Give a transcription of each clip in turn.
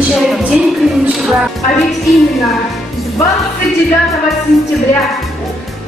отмечает День Кременчуга. А ведь именно 29 сентября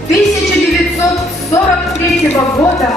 1943 года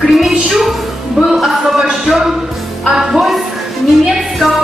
Кременчуг был освобожден от войск немецкого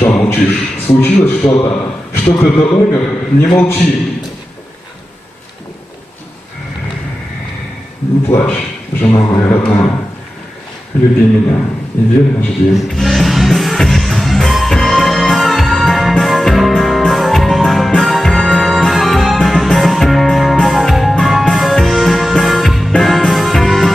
что молчишь? Случилось что-то? Что кто-то умер? Не молчи. Не плачь, жена моя родная. Люби меня и верно жди.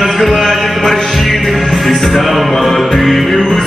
Разгладит морщины, И стал молодым, и вы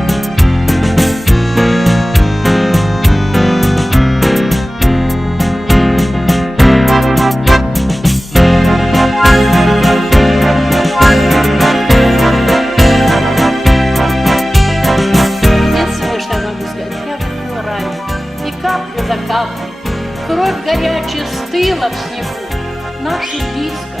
Кровь горячая стыла в снегу. Наши близко,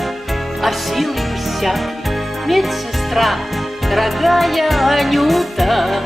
а силы иссякли. Медсестра, дорогая Анюта,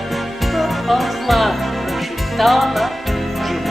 поползла, прошептала.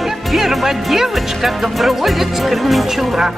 Я первая девочка, доброволец Кременчуга.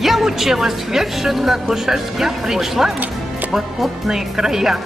Я училась в фельдшерско-акушерстве, пришла в окопные края,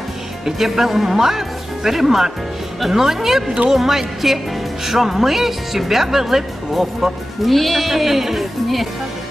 где был мат-примат. Но не думайте, что мы себя вели плохо. Нет, нет.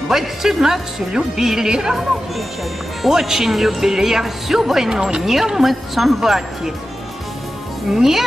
Бойцы нас любили. Очень любили. Я всю войну не в Мецамбате, не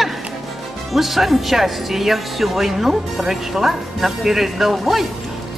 у санчасти. Я всю войну пройшла на передовой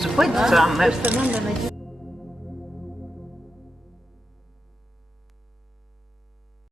з бойцами.